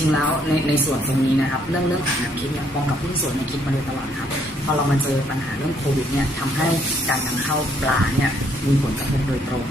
ริงๆแล้วในในส่วนตรงนี้นะครับ เรื่องเรื่องของแนวคิดเนี่ยปองกับหุ้นส่วนในคิดมาโดยตลอดครับพอเรามาเจอปัญหาเรื่องโควิดเนี่ยทำให้การนำเข้าปลาเนี่ยมีผลกระทบโดยตรง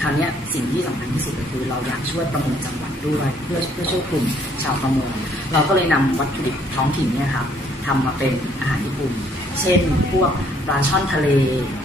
คราวนี้สิ่งที่สำคัญที่สุดก็คือเราอยากช่วยประมงจังหวัดด้วยเพื่อเพื่อช่วยกลุ่มชาวประมงเราก็เลยนำวัตถุดิบท้องถิ่นเนี่ยครับทำมาเป็นอาหารญี่ปุ่น เช่น พวกปลาช่อนทะเล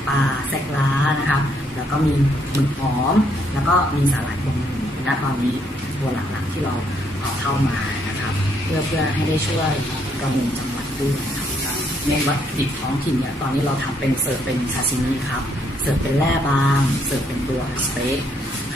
ปลาแซกล้านะครับ แล้วก็มีหมึกหอม แล้วก็มีสาหร่ายพวงนึงณตอนนี้ตัวหลักๆที่เรา เอาเข้ามานะครับ เพื่อเพื่อให้ได้ช่วยประมงจังหวัดด้วยนะครับในวัตถุดิบท้องถิ่นเนี่ยตอนนี้เราทำเป็นเสิร์ฟเป็นซาซิมิครับเสิร์ฟเป็นแร่บางเสิร์ฟเป็นตัวสเต็ก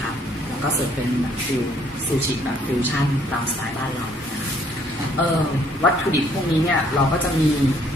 ครับแล้วก็เสิร์ฟเป็นแบบฟิวซูชิแบบฟิวชั่นตามสไตล์บ้านเรานะครับเออวัตถุดิบพวกนี้เนี่ยเราก็จะมี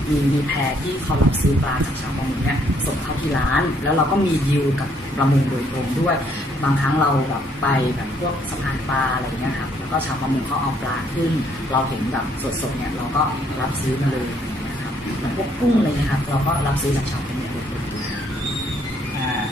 มีมีแพรที่เขารับซื้อปลาจากชาวประมงเนี่ยส่งเข้าที่ร้าน แล้วเราก็มีดีลกับประมงโดยตรงด้วย บางครั้งเราแบบไปแบบพวกสะพานปลาอะไรเงี้ยครับ แล้วก็ชาวประมงเขาเอาปลาขึ้น เราเห็นแบบสดๆเนี่ยเราก็รับซื้อมาเลยนะครับเหมือนพวกกุ้งเลยครับ เราก็รับซื้อจากชาวประมงเลย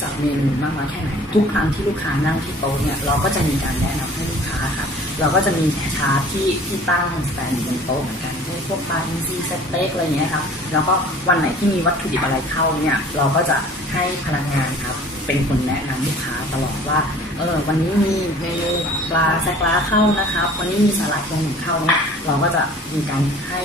จากเมนูมากน้อยแค่ไหน ทุกครั้งที่ลูกค้านั่งที่โต๊ะเนี่ยเราก็จะมีการแนะนำให้ลูกค้าครับเราก็จะมีชาร์ตที่ที่ตั้งสแตนอยู่บนโต๊ะเหมือนกัน พวกพวกปลาอินทรีสเต็กอะไรเงี้ยครับแล้วก็วันไหนที่มีวัตถุดิบอะไรเข้าเนี่ยเราก็จะให้พนักงานครับเป็นคนแนะนำลูกค้าตลอดว่าเออวันนี้มีเมนูปลาแซกล้าเข้านะครับ วันนี้มีสลัดตรงหนึ่งเข้าเนี่ยเราก็จะมีการให้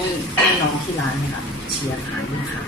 ให้น้องที่ร้านเนะครับเชียร์ขายลูกค้า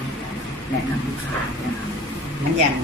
แนะนำลูกค้าเนี่ยครับมันอย่าง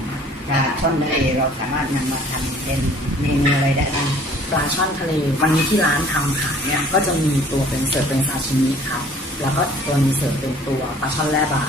ปลาช่อนทะเลเราสามารถนำมาทำเป็นเมนูอะไรได้บ้างปลาช่อนทะเล วันนี้ที่ร้านทำขายเนี่ยก็จะมีตัวเป็นเสิร์ฟเป็นซาชิมิครับ แล้วก็ตัวนี้เสร์ฟเป็นตัวปลาช่อนแร่บา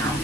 ครับ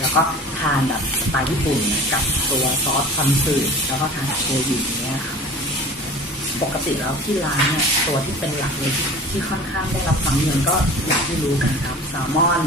แล้วก็ทานแบบสไตล์ญี่ปุ่นกับตัวซอสคอนสึแล้วก็ทานกับตัวหยิงเนี่ยครับปกติแล้วที่ร้านเนี่ยตัวที่เป็นหลักเลยที่ค่อนข้างได้รับความนิยมก็อย่างที่รู้กันครับแซลมอน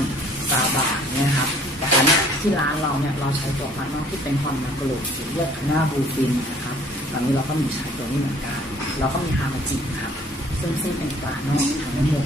ปลาบากเนี่ยครับแต่อันเนี้ยที่ร้านเราเนี่ยเราใช้ตัวปลานอกที่เป็นฮอนมาโกโรหรือเรียกหน้าบูฟินนะครับตอนนี้เราก็มีใช้ตัวนี้เหมือนกันเราก็มีฮามาจิครับซึ่งซึ่งเป็นปลานอกทั้งหมด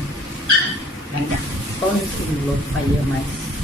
หลังจากต้นทุนลดไปเยอะไหม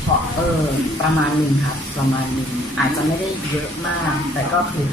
พอเออประมาณหนึ่งครับ ประมาณหนึ่งอาจจะไม่ได้เยอะมาก แต่ก็คือ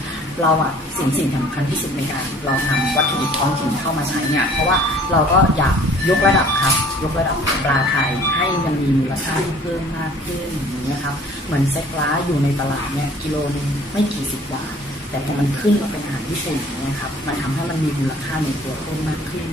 เราอะสิ่งสิ่งสำคัญที่สุดในการ เรานำวัตถุดิบท้องถิ่นเข้ามาใช้เนี่ย เพราะว่าเราก็อยากยกระดับครับ ยกระดับปลาไทยให้มันมีมูลค่าที่เพิ่มมากขึ้นอย่างนี้ยครับ เหมือนเซ็กล้าอยู่ในตลาดเนี่ยกิโลนึงไม่กี่สิบบาทแต่พอมันขึ้นมาเป็นอาหารญี่ปุ่นอย่างเงี้ยครับมันทำให้มันมีมูลค่าในตัวเพิ่มมากขึ้น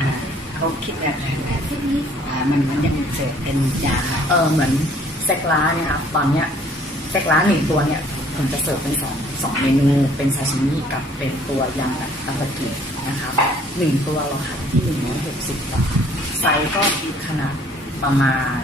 อ่า เขาคิดแบบไหนอ่ามันมันยังเสิร์ฟเป็นจานอะเออเหมือนเซ็กล้าเนี่ยครับตอนเนี้ยเซ็กล้าหนึ่งตัวเนี่ยผมจะเสิร์ฟเป็นสองสองเมนูเป็นซาชิมิกับเป็นตัวยำแบบตะกินะครับหนึ่งตัวเราขายที่หนึ่งร้อยหกสิบบาทไซส์ก็ขนาดประมาณ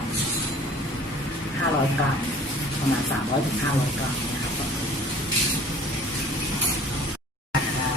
ห้าร้อยกรัมประมาณสามร้อยถึงห้าร้อยกรัมนะครับราคา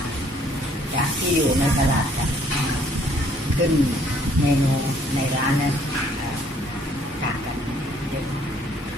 จากที่อยู่ในตลาด ขึ้นเมนูในร้านนั้นอ่าต่างกันเยอะ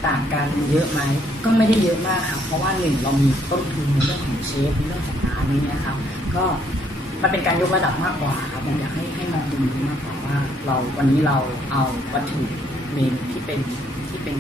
ต่างกันเยอะไหมก็ไม่ได้เยอะมากครับเพราะว่าหนึ่งเรามีต้นทุนในเรื่องของเชฟในเรื่องของร้านนี้นะครับ ก็มันเป็นการยกระดับมากกว่าครับผมอยากให้ให้มองตรงนี้มากกว่าว่า เราวันนี้เราเอาวัตถุดิ เมนูที่เป็นที่เป็น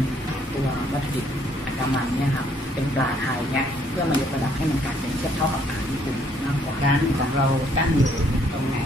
ตัววัตถุดิบอัตมันเนี่ยครับเป็นปลาไทยเนี่ยเพื่อมายกระดับให้มันกลายเป็นเทียบเท่ากับอาหารญี่ปุ่นมากกว่าร้านของเราตั้งอยู่ตรงไหน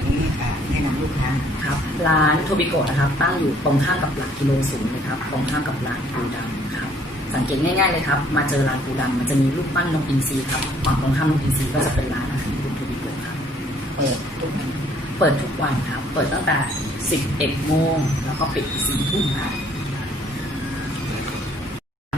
อ่าแนะนำลูกค้าครับร้านโทบิโกะนะครับ ตั้งอยู่ตรงข้ามกับหลักกิโลศูนย์เลยครับตรงข้ามกับร้านปูดำครับสังเกตง่ายๆเลยครับ มาเจอร้านปูดำมันจะมีรูปปั้นนกอินทรีครับฝั่งตรงข้ามนกอินทรีก็จะเป็นร้านอาหารญี่ปุ่นโทบิโกะครับเปิดทุกวันเปิดทุกวันครับ เปิดตั้งแต่ 11 โมง แล้วก็ปิด4ทุ่มครับ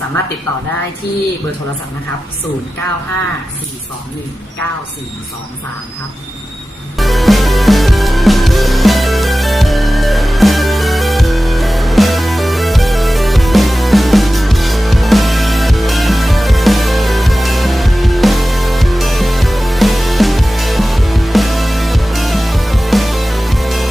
สามารถติดต่อได้ที่เบอร์โทรศัพท์นะครับ 0954219423 ครับ